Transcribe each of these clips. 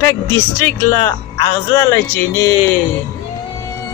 pek district la aghzla la jene.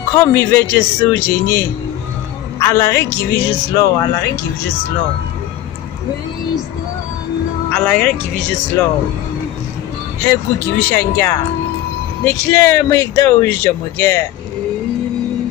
Komi veje su jene. Alare give you slow alare give you slow alare give you slow he ku give shangya nekile mo ikda ujo moge.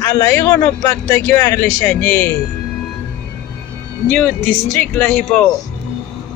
Ala igono pakta ki warle shanye new district la hibo.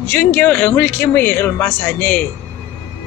Jungyo rengul ki mo iril masane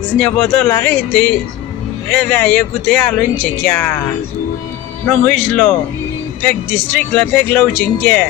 zinyabodo lagi ito eve aye kute alo nche kya nongu ijlo pek district la pek lo jinge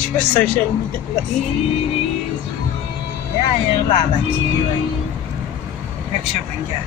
Şu sosyal medyada. Ya ya la la ki vay. Pek şapın gel.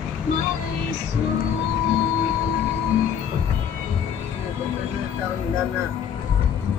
Tamam nana.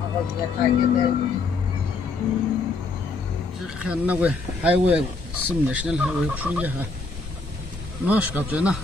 Ağız ve takip edin. 看那位海外是 national highway 出去哈，那是搞真呐，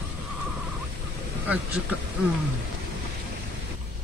啊这个嗯，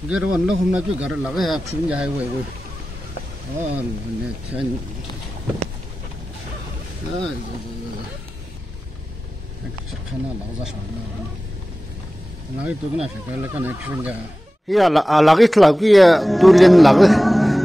给了我那后面就搞了那个呀出去 highway 喂，哦那天，哎这这这，看那老子上那，那个都跟那是搞了个那出去。ya la alagi tlagi tulin lagi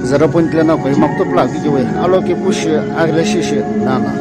zara point lena koi makto pla ki we alo ke push agle shi shi na na.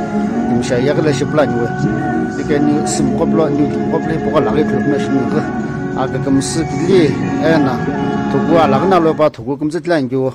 Dim sha yagle shi pla ni we dike ni sim koplo ni kople po la ke klub mesh ni ko aga kam si li ena eh to go ala na lo pa to go kum zit lan jo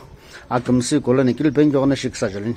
a kam si ko la ni kil ben jo na shik sa jalin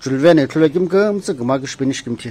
chulve ne thule kim kam se gma ki shpinish kim thi.